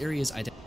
areas identified.